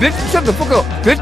bitch! Shut the fuck up, bitch!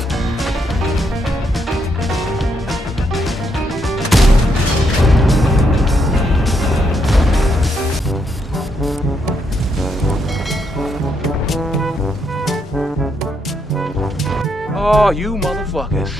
Oh, you motherfuckers.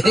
Oh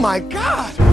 my god!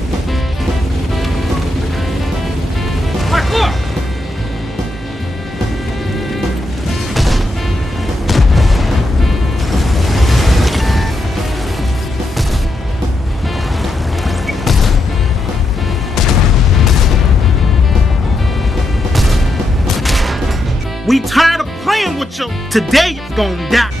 Today it's gonna die.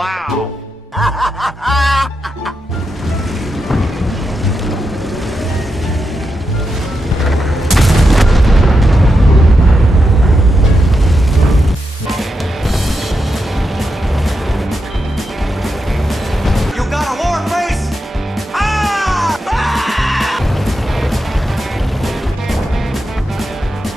Wow.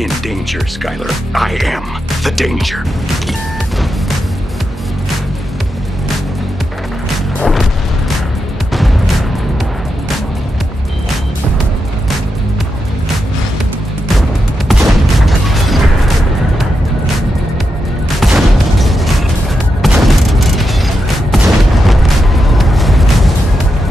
in danger, Skyler. I am the danger.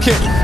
骗你